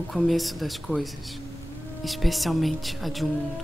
O começo das coisas, especialmente a de um mundo,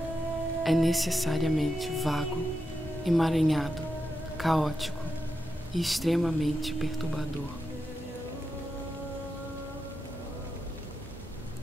é necessariamente vago, emaranhado, caótico e extremamente perturbador.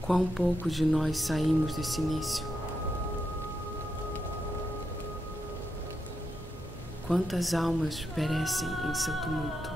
Quão pouco de nós saímos desse início? Quantas almas perecem em seu tumulto?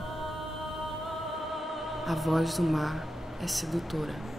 A voz do mar é sedutora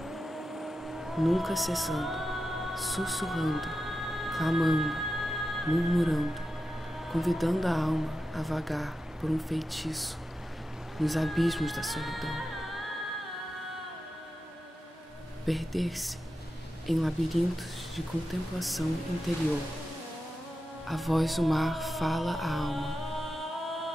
nunca cessando, sussurrando, clamando, murmurando, convidando a alma a vagar por um feitiço nos abismos da solidão. Perder-se em labirintos de contemplação interior. A voz do mar fala à alma.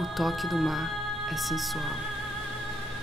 O toque do mar é sensual,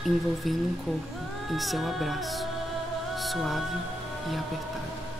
envolvendo um corpo em seu abraço suave e apertado.